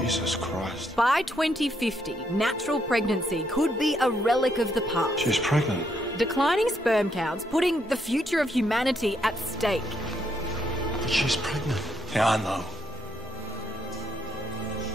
Jesus Christ. By 2050, natural pregnancy could be a relic of the past. She's pregnant. Declining sperm counts putting the future of humanity at stake. But She's pregnant. Yeah, I know.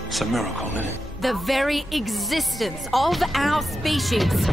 It's a miracle, isn't it? The very existence of our species.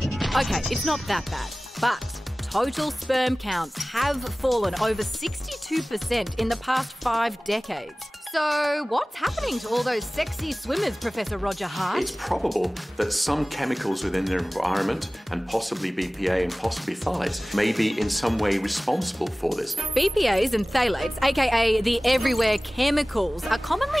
Okay, it's not that bad, but total sperm counts have fallen over 62% in the past five decades. So, what's happening to all those sexy swimmers, Professor Roger Hart? It's probable that some chemicals within their environment, and possibly BPA and possibly phthalates, may be in some way responsible for this. BPAs and phthalates, aka the everywhere chemicals, are commonly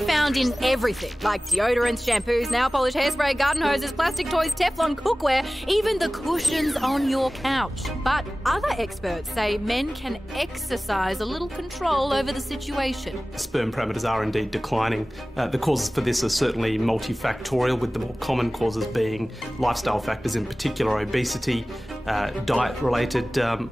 found in everything like deodorants, shampoos, nail polish, hairspray, garden hoses, plastic toys, Teflon cookware, even the cushions on your couch. But other experts say men can exercise a little control over the situation. Sperm parameters are indeed declining. Uh, the causes for this are certainly multifactorial, with the more common causes being lifestyle factors, in particular obesity, uh, diet related um,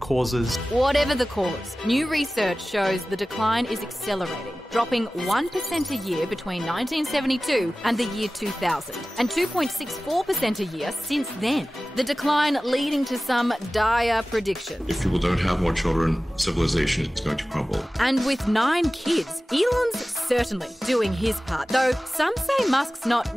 causes. Whatever the cause, new research shows the decline is accelerating, dropping 1% a year between 1972 and the year 2000, and 2.64% a year since then. The decline leading to some dire predictions. If people don't have more children, civilization is going to crumble. And with nine kids, Elon's certainly doing his part, though some say Musk's not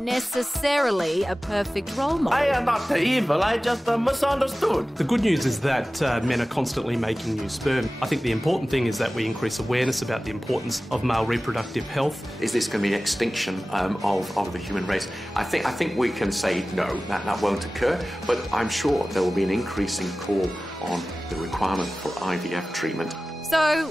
necessarily a perfect role model. I am not evil, I just uh, misunderstood. The good news is that uh, men are constantly making new sperm. I think the important thing is that we increase awareness about the importance of male reproductive health. Is this going to be an extinction um, of, of the human race? I think, I think we can say no, that, that won't occur, but I'm sure there will be an increasing call on the requirement for IVF treatment. So,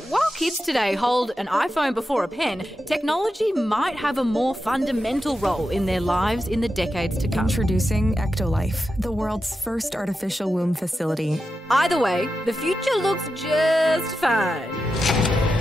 while kids today hold an iPhone before a pen, technology might have a more fundamental role in their lives in the decades to come. Introducing Ectolife, the world's first artificial womb facility. Either way, the future looks just fine.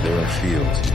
There are fields,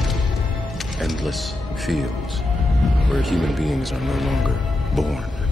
endless fields, where human beings are no longer born.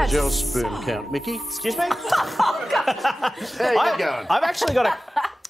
How's your sperm count, Mickey? Excuse me? Oh, How you I, going? I've actually got a.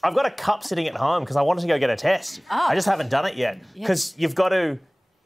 I've got a cup sitting at home because I wanted to go get a test. Oh. I just haven't done it yet because you've got to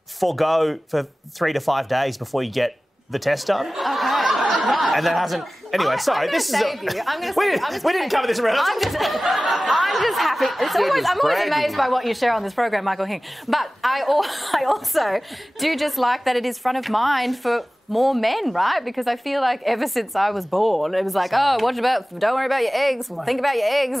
forego for three to five days before you get the test done. Okay. Right. And that hasn't. Anyway, sorry. I'm this is. save you. I'm gonna we save- didn't, I'm just we didn't cover this around. I'm just, I'm just happy. It's You're always, just I'm always amazed by what you share on this program, Michael Hing. But I, I also do just like that it is front of mind for more men, right? Because I feel like ever since I was born, it was like, oh, watch about, don't worry about your eggs, think about your eggs,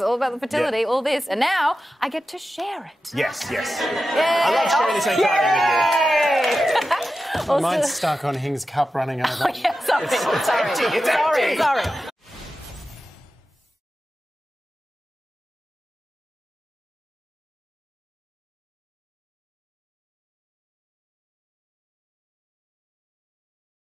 all about the fertility, Yeah. all this, and now I get to share it. Yes, yes. Yay! I love sharing this Oh, encounter yay! Also- Mine's stuck on Hing's cup running over. yeah, sorry, sorry, empty, it's sorry, empty. sorry.